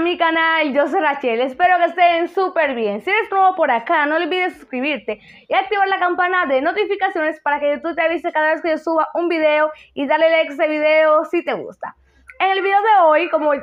mi canal, yo soy Rachel, espero que estén súper bien. Si eres nuevo por acá, no olvides suscribirte y activar la campana de notificaciones para que YouTube te avise cada vez que yo suba un video y darle like a este video si te gusta. En el video de hoy, como... En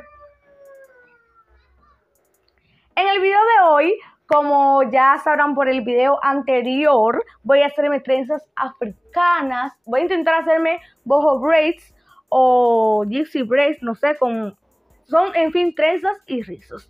el video de hoy, como ya sabrán por el video anterior, voy a hacerme trenzas africanas. Voy a intentar hacerme boho braids o gypsy braids, no sé, con son, en fin, trenzas y rizos.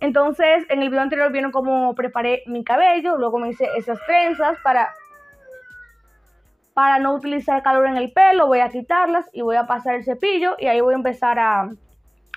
Entonces, en el video anterior vieron cómo preparé mi cabello, luego me hice esas trenzas para, para no utilizar calor en el pelo, voy a quitarlas y voy a pasar el cepillo y ahí voy a empezar a,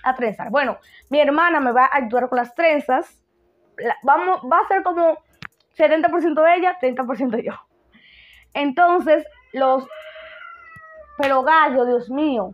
a trenzar. Bueno, mi hermana me va a ayudar con las trenzas, vamos, va a ser como 70% de ella, 30% yo. Entonces, los... Pero gallo, Dios mío,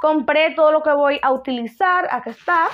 Compré todo lo que voy a utilizar. Acá está.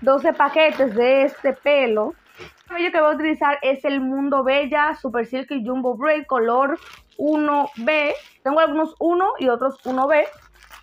12 paquetes de este pelo. El cabello que voy a utilizar es el Mundo Bella Super Silky Jumbo Braid color 1B. Tengo algunos 1 y otros 1B.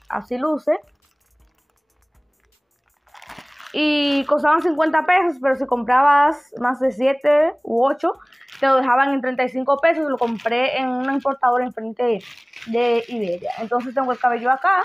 Así luce. Y costaban 50 pesos, pero si comprabas más de 7 u 8, te lo dejaban en 35 pesos. Lo compré en una importadora enfrente de Iberia. Entonces tengo el cabello acá.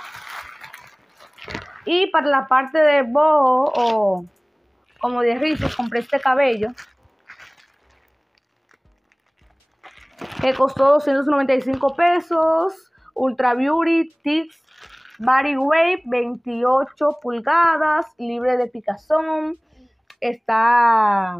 Y para la parte de boho o como de rizos, compré este cabello. Que costó 295 pesos. Ultra Beauty Tips Body Wave 28 pulgadas, libre de picazón. Está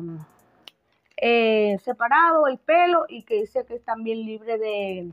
eh, separado el pelo y que dice que es también libre de,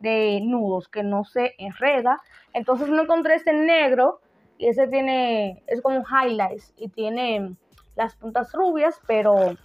de nudos, que no se enreda. Entonces no encontré este negro y ese tiene, es como highlights y tiene las puntas rubias, pero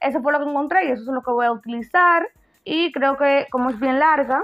ese fue lo que encontré y eso es lo que voy a utilizar. Y creo que como es bien larga,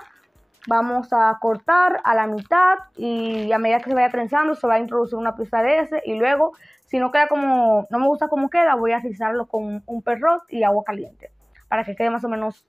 vamos a cortar a la mitad y a medida que se vaya trenzando se va a introducir una pieza de ese y luego si no queda como, no me gusta como queda, voy a rizarlo con un perrot y agua caliente para que quede más o menos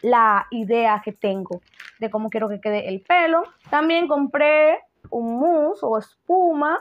la idea que tengo de cómo quiero que quede el pelo. También compré un mousse o espuma,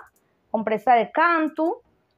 compré esta de Cantu,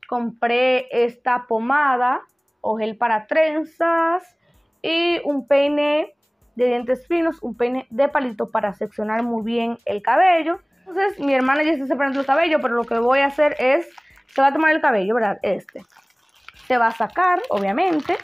compré esta pomada o gel para trenzas y un peine de dientes finos, un peine de palito para seccionar muy bien el cabello. Entonces mi hermana ya está separando el cabello, pero lo que voy a hacer es se va a tomar el cabello, ¿verdad? Este. Se va a sacar, obviamente.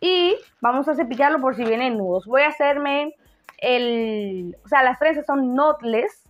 Y vamos a cepillarlo por si vienen nudos. Voy a hacerme el... O sea, las trenzas son knotless,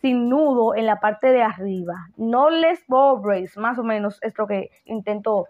sin nudo en la parte de arriba. Knotless bow braids, más o menos es lo que intento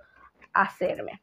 hacerme.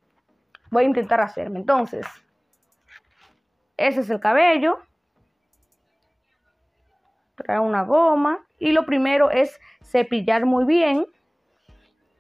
Voy a intentar hacerme. Entonces, ese es el cabello. Trae una goma. Y lo primero es cepillar muy bien.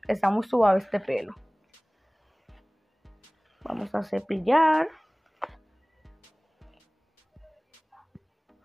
Está muy suave este pelo. Vamos a cepillar.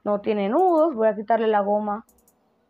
No tiene nudos. Voy a quitarle la goma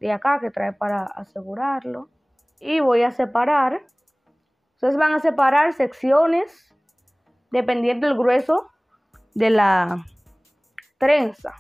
de acá que trae para asegurarlo. Y voy a separar. Ustedes van a separar secciones dependiendo del grueso de la trenza.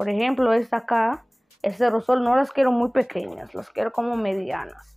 Por ejemplo, esta acá ese rosol no las quiero muy pequeñas, las quiero como medianas.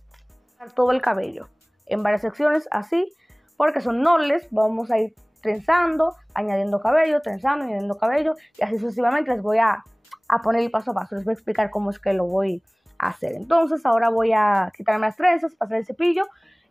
Todo el cabello en varias secciones así, porque son nobles, vamos a ir trenzando, añadiendo cabello, trenzando, añadiendo cabello y así sucesivamente les voy a, a poner el paso a paso, les voy a explicar cómo es que lo voy a hacer. Entonces ahora voy a quitarme las trenzas, pasar el cepillo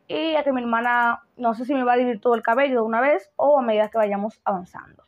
y a que mi hermana, no sé si me va a dividir todo el cabello de una vez o a medida que vayamos avanzando.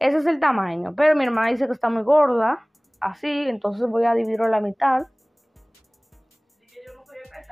Ese es el tamaño, pero mi hermana dice que está muy gorda, así, entonces voy a dividirlo a la mitad.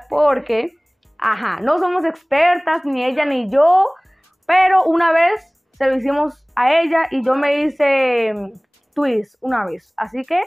Porque, ajá, no somos expertas, ni ella ni yo, pero una vez se lo hicimos a ella y yo me hice mm, twist una vez. Así que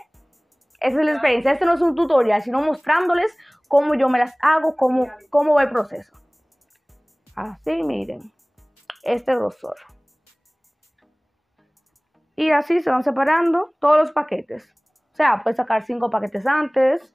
esa es la experiencia. Este no es un tutorial, sino mostrándoles cómo yo me las hago, cómo, cómo va el proceso. Así, miren, este grosor. Y así se van separando todos los paquetes. O sea, puedes sacar cinco paquetes antes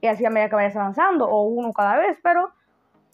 y así a medida que vayas avanzando o uno cada vez, pero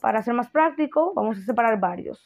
para ser más práctico vamos a separar varios.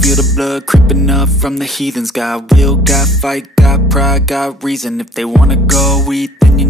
feel the blood creeping up from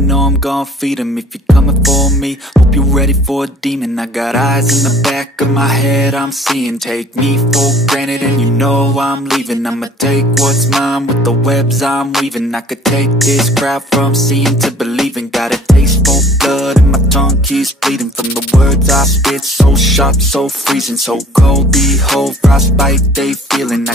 know I'm gon' feed them. If you're coming for me, hope you're ready for a demon. I got eyes in the back of my head, I'm seeing. Take me for granted, and you know I'm leaving. I'ma take what's mine with the webs I'm weaving. I could take this crowd from seeing to believing. Got a taste for blood, and my tongue keeps bleeding from the words I spit. So sharp, so freezing, so cold. Behold, frostbite they feeling. I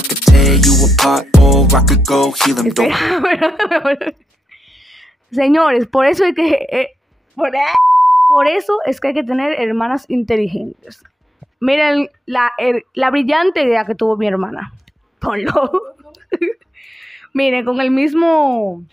could tear you apart, or I could go heal them. Don't Señores, por eso hay que... eh, por, por eso es que hay que tener hermanas inteligentes. Miren la, brillante idea que tuvo mi hermana. Ponlo. Miren, con el mismo...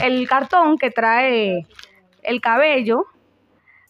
El cartón que trae el cabello,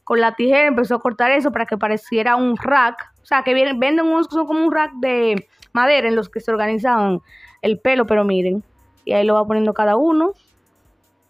con la tijera empezó a cortar eso para que pareciera un rack. O sea, que venden unos que son como un rack de madera en los que se organizan el pelo, pero miren. Y ahí lo va poniendo cada uno.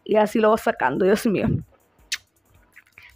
Y así lo va sacando, Dios mío.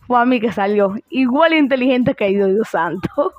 Fue a mí que salió. Igual inteligente que yo, Dios santo.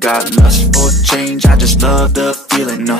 Got lust for change, I just love the feeling.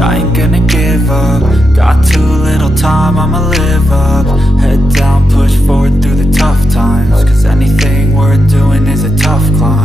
I ain't gonna give up. Got too little time, I'ma live up. Head down, push forward through the tough times. Cause anything worth doing is a tough climb.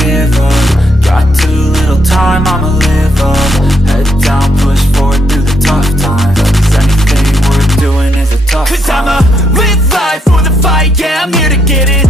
Give up. Got too little time, I'ma live up. Head down, push forward through the tough times. Cause anything worth doing is a tough Cause climb. I'ma live life for the fight, yeah, I'm here to get it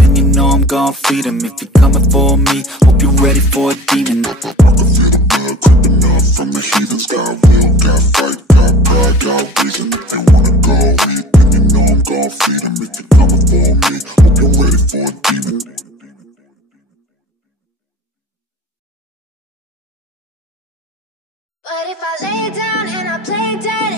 know I'm gon' feed them If you're coming for me, hope you're ready for a demon. I can feel the blood creeping up from the heathens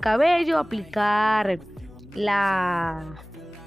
el cabello, aplicar la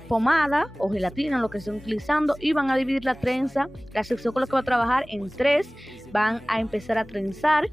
pomada o gelatina, lo que estén utilizando, y van a dividir la trenza, la sección con la que va a trabajar en tres, van a empezar a trenzar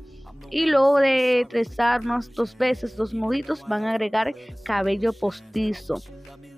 y luego de trenzar unas dos veces, dos nuditos, van a agregar cabello postizo.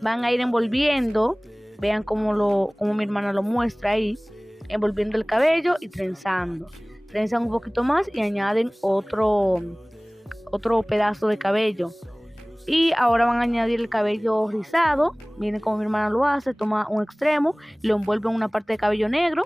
Van a ir envolviendo, vean cómo, lo, cómo mi hermana lo muestra ahí, envolviendo el cabello y trenzando. Trenzan un poquito más y añaden otro otro pedazo de cabello. Y ahora van a añadir el cabello rizado. Miren cómo mi hermana lo hace. Toma un extremo, lo envuelve en una parte de cabello negro.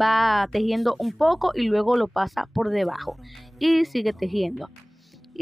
Va tejiendo un poco y luego lo pasa por debajo. Y sigue tejiendo.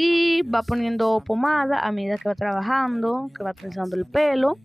y va poniendo pomada a medida que va trabajando, que va trenzando el pelo.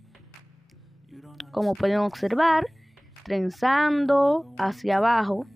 Como pueden observar, trenzando hacia abajo.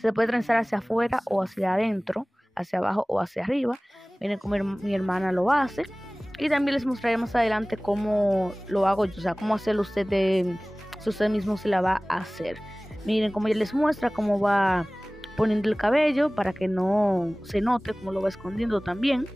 Se puede trenzar hacia afuera o hacia adentro, hacia abajo o hacia arriba. Miren cómo mi hermana lo hace. Y también les mostraré más adelante cómo lo hago yo, o sea, cómo hacerlo usted de, si usted mismo se la va a hacer. Miren cómo ella les muestra cómo va poniendo el cabello para que no se note cómo lo va escondiendo también.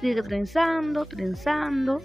Sigue trenzando, trenzando.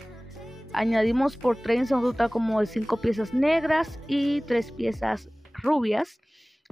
Añadimos por trenza un total como de 5 piezas negras y 3 piezas rubias.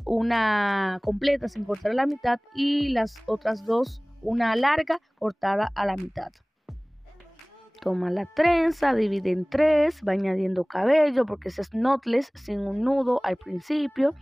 Una completa sin cortar a la mitad y las otras dos una larga cortada a la mitad. Toma la trenza, divide en tres, va añadiendo cabello porque ese es knotless sin un nudo al principio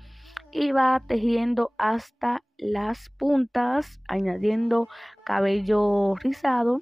y va tejiendo hasta las puntas, añadiendo cabello rizado.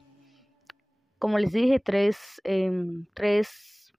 Como les dije, tres, em, tres,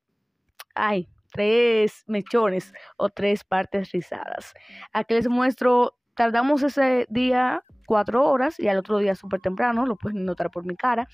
ay, tres mechones o tres partes rizadas. Aquí les muestro, tardamos ese día cuatro horas y al otro día súper temprano, lo pueden notar por mi cara.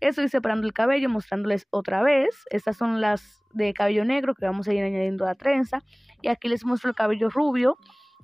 Estoy separando el cabello, mostrándoles otra vez. Estas son las de cabello negro que vamos a ir añadiendo a trenza. Y aquí les muestro el cabello rubio,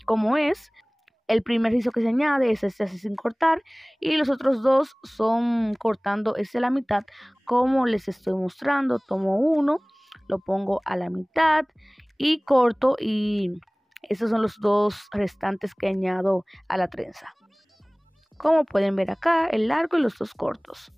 como es. El primer rizo que se añade es este así sin cortar y los otros dos son cortando este la mitad como les estoy mostrando. Tomo uno, lo pongo a la mitad y corto y estos son los dos restantes que añado a la trenza. Como pueden ver acá, el largo y los dos cortos.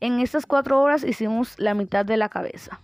En estas cuatro horas hicimos la mitad de la cabeza.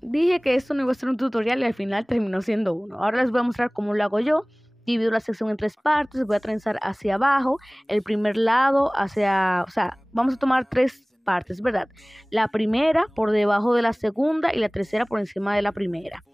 Dije que esto no iba a ser un tutorial y al final terminó siendo uno. Ahora les voy a mostrar cómo lo hago yo. Divido la sección en tres partes, voy a trenzar hacia abajo, el primer lado hacia, o sea, vamos a tomar tres partes, ¿verdad? La primera por debajo de la segunda y la tercera por encima de la primera.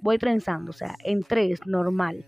Voy trenzando, o sea, en tres, normal.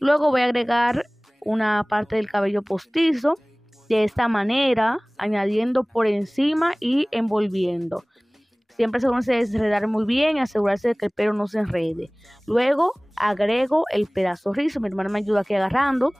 Luego voy a agregar una parte del cabello postizo de esta manera, añadiendo por encima y envolviendo. Siempre asegúrense de enredar muy bien y asegurarse de que el pelo no se enrede. Luego agrego el pedazo rizo. Mi hermana me ayuda aquí agarrando.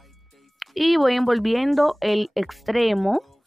Y voy envolviendo el extremo.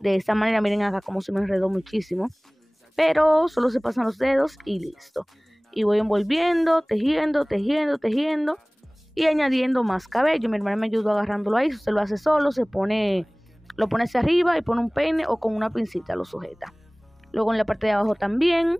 De esta manera, miren acá cómo se me enredó muchísimo. Pero solo se pasan los dedos y listo. Y voy envolviendo, tejiendo, tejiendo, tejiendo. Y añadiendo más cabello. Mi hermana me ayudó agarrándolo ahí. Usted lo hace solo, se pone, lo pone hacia arriba y pone un peine o con una pincita lo sujeta. Luego en la parte de abajo también,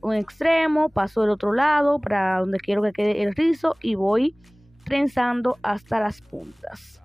un extremo, paso del otro lado para donde quiero que quede el rizo y voy trenzando hasta las puntas.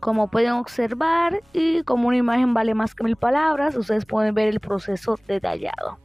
Como pueden observar y como una imagen vale más que mil palabras, ustedes pueden ver el proceso detallado.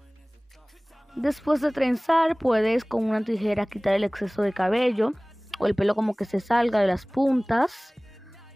Después de trenzar, puedes con una tijera quitar el exceso de cabello o el pelo como que se salga de las puntas.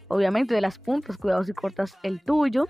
Obviamente de las puntas, cuidado si cortas el tuyo.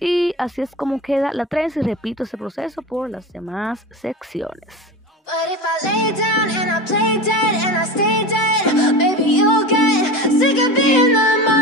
Y así es como queda la trenza y repito ese proceso por las demás secciones.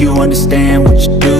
you understand what you do.